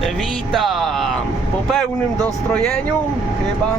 Witam! Po pełnym dostrojeniu, chyba.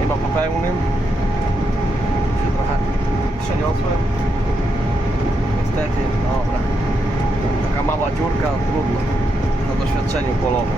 Chyba po pełnym. Się trochę przeniosłem. Niestety, dobra. Taka mała dziurka, trudno. Na doświadczeniu polowym.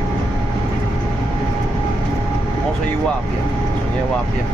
Może i łapie, że nie łapie.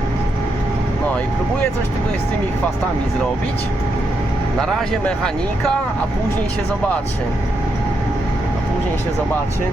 No i próbuję coś tutaj z tymi chwastami zrobić. Na razie mechanika, a później się zobaczy. Później się zobaczy.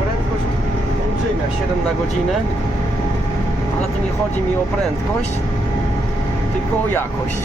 Prędkość olbrzymia, 7 na godzinę. Ale tu nie chodzi mi o prędkość, tylko o jakość.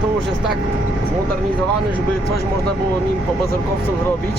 To już jest tak zmodernizowany, żeby coś można było nim po bazorkowcu zrobić.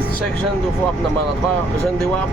Z trzech rzędów łap na ma na dwa rzędy łap.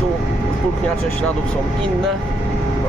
Tu pulchniacze śladów są inne,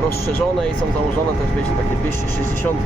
rozszerzone i są założone też wiecie takie 260.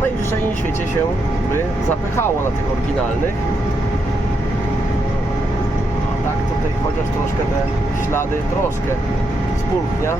No i w świecie się by zapychało na tych oryginalnych. A tak tutaj chociaż troszkę te ślady, troszkę spulchnia.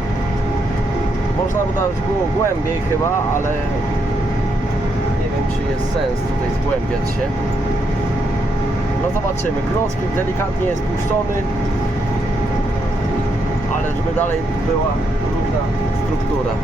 Można by nawet było głębiej chyba, ale nie wiem czy jest sens tutaj zgłębiać się. No zobaczymy. Krosnik delikatnie jest puszczony, ale żeby dalej była równa struktura.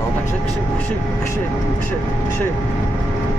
No także krzyk, krzyk, krzyk, krzyk, krzyk.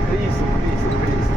Krisu, krisu, krisu.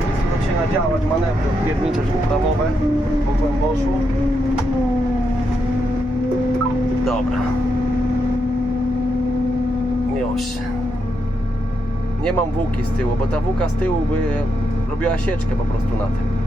Krisu zaczyna działać manewry odpiernicze prawowe po głęboszu. Dobra. Już. Nie mam włóki z tyłu, bo ta włóka z tyłu by robiła sieczkę po prostu na tym.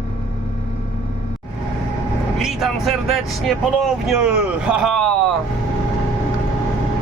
Witam serdecznie ponownie! Haha!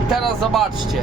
Teraz zobaczcie.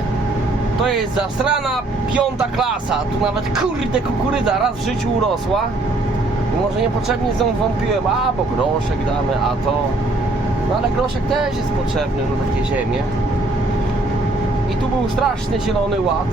To jest zasrana piąta klasa. Tu nawet kurde kukurydza raz w życiu urosła. I może niepotrzebnie z nią wątpiłem, a bo groszek damy, a to. No ale groszek też jest potrzebny na takie ziemię. I tu był straszny zielony ład.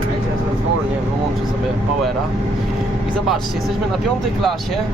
Czekajcie, ja sobie zwolnię, wyłączę sobie powera. I zobaczcie, jesteśmy na piątej klasie,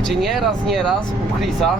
gdzie nieraz, nieraz u Chrisa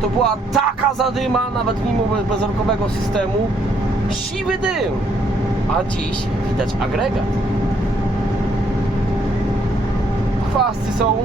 to była taka zadyma, nawet mimo be- bezorkowego systemu, siwy dym. A dziś widać agregat. Chwasty są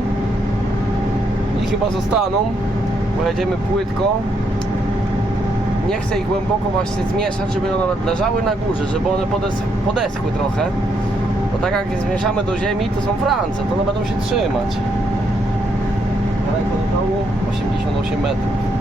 i chyba zostaną, bo jedziemy płytko. Nie chcę ich głęboko właśnie zmieszać, żeby one nawet leżały na górze, żeby one podes podeschły trochę. Bo tak jak je zmieszamy do ziemi, to są France, to one będą się trzymać. Daleko do domu 88 metrów.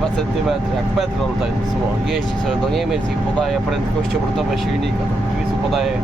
2 cm, jak petrol tak sło, jeździ sobie do Niemiec i podaje prędkości obrotowe silnika. To Chrisu podaje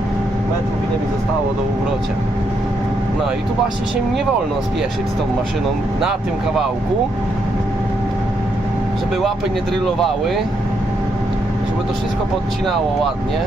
metrów ile mi zostało do uwrocia. No i tu właśnie się nie wolno spieszyć z tą maszyną na tym kawałku, żeby łapy nie drylowały, żeby to wszystko podcinało ładnie.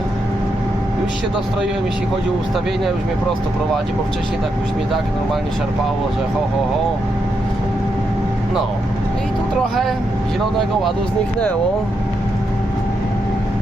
Już się dostroiłem, jeśli chodzi o ustawienia, już mnie prosto prowadzi, bo wcześniej tak już mnie tak normalnie szarpało, że ho, ho, ho. No i tu trochę zielonego ładu zniknęło.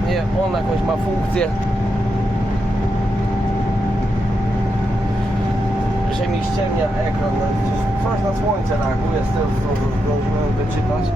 Nie, on jakąś ma funkcję, że mi ściemnia ekran. No, Coś na słońce reaguje z tego, co zdążyłem wyczytać.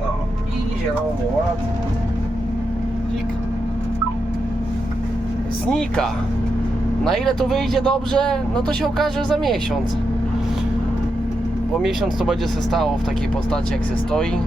No i zielony ład. Znika. Na ile to wyjdzie dobrze, no to się okaże za miesiąc. Bo miesiąc to będzie się stało w takiej postaci jak się stoi.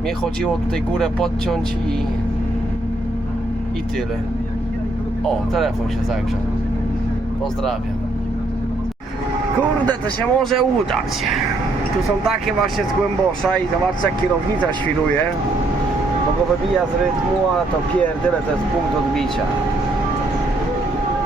Mnie chodziło tutaj górę podciąć i i tyle. O, telefon się zagrzał. Pozdrawiam. Kurde, to się może udać. Tu są takie właśnie z głębosza i zobaczcie jak kierownica świruje. Bo go wybija z rytmu, a to pierdyle to jest punkt odbicia.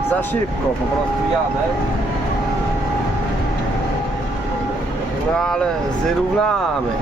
Za szybko po prostu jadę. No ale zrównamy.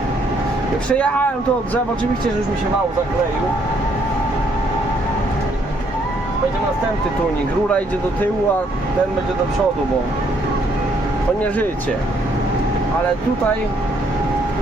Przejechałem to od drzewa, oczywiście, że już mi się wał zakleił. Będzie następny tunik. Rura idzie do tyłu, a ten będzie do przodu, bo to nie życie. Ale tutaj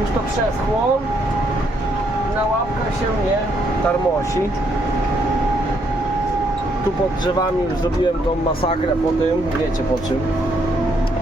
już to przeschło. Na łapkach się nie tarmosi. Tu pod drzewami już zrobiłem tą masakrę po tym, wiecie po czym,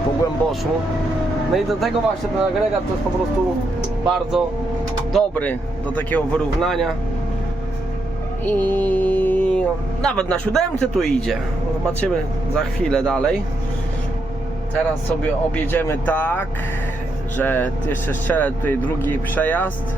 po głęboszu. No i do tego właśnie ten agregat to jest po prostu bardzo dobry do takiego wyrównania. I nawet na siódemce tu idzie. Zobaczymy za chwilę dalej. Teraz sobie objedziemy tak, że jeszcze strzelę tutaj drugi przejazd.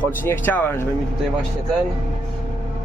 Choć nie chciałem, żeby mi tutaj właśnie ten.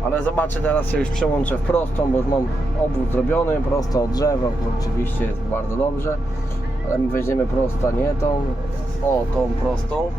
Ale zobaczę, teraz się już przełączę w prostą, bo już mam obwód zrobiony, prosto od drzewa, oczywiście jest bardzo dobrze. Ale my weźmiemy prosto, nie tą, o tą prostą.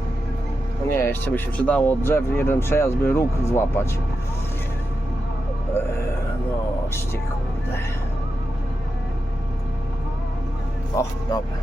No nie, jeszcze by się przydało od drzew jeden przejazd, by róg złapać. Eee, no, szcie kurde. O, dobra.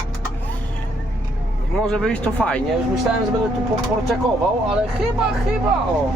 Może wyjść to fajnie. Już myślałem, że będę tu po- porciakował, ale chyba, chyba, o.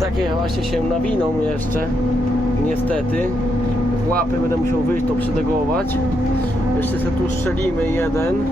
Takie właśnie się nawiną jeszcze. Niestety. W łapy będę musiał wyjść to przedegować. Jeszcze sobie tu strzelimy jeden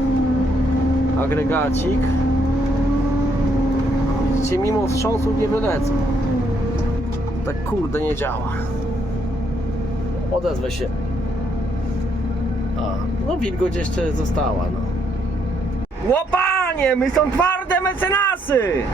agregacik. Widzicie, mimo wstrząsów nie wylecą. Tak kurde nie działa. Odezwę się. A, no wilgoć jeszcze została, no. Łopanie, my są twarde mecenasy!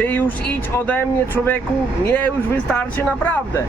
Ty już idź ode mnie, człowieku, mnie już wystarczy naprawdę.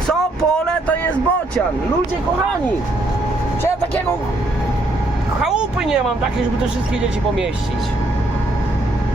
Co pole to jest bocian, ludzie kochani. Czy ja takiego chałupy nie mam takiej, żeby te wszystkie dzieci pomieścić.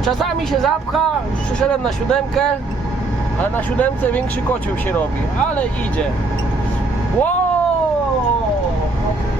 Czasami się zapcha, przyszedłem na siódemkę, ale na siódemce większy kocioł się robi, ale idzie. Wow!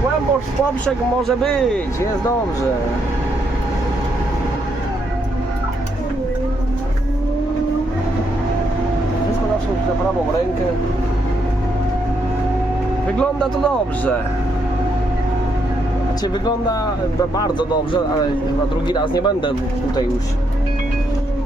Głębosz poprzek może być, jest dobrze. Prawą rękę. Wygląda to dobrze. Znaczy wygląda ba- bardzo dobrze, ale na drugi raz nie będę tutaj już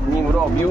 nim robił.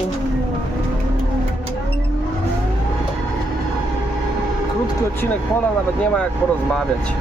Krótki odcinek pola, nawet nie ma jak porozmawiać.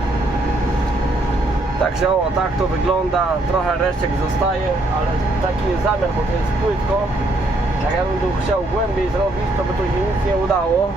Także o, tak to wygląda, trochę resztek zostaje, ale taki jest zamiar, bo to jest płytko. Jak ja bym tu chciał głębiej zrobić, to by tu się nic nie udało.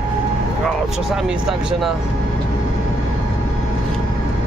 O, czasami jest tak, że na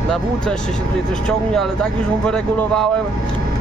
na włóce jeszcze się tutaj coś ciągnie, ale tak już ją wyregulowałem.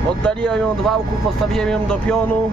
Oddaliłem ją od wałków, postawiłem ją do pionu.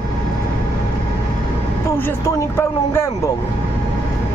To już jest tunik pełną gębą.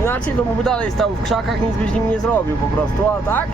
Inaczej to by dalej stał w krzakach, nic by z nim nie zrobił po prostu, a tak?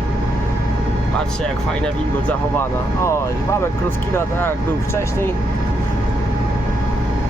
Patrzcie jak fajna wilgoć zachowana. O, babek kruskina tak jak był wcześniej.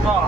O,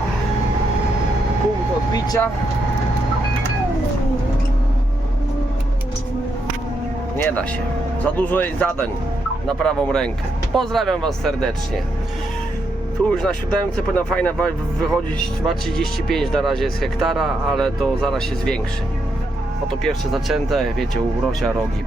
odbicia. Nie da się. Za dużo jest zadań na prawą rękę. Pozdrawiam Was serdecznie. Tu już na siódemce powinna fajna wychodzić 2,35 na razie z hektara, ale to zaraz się zwiększy. Oto pierwsze zaczęte, wiecie, u rogi.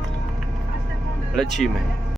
Lecimy.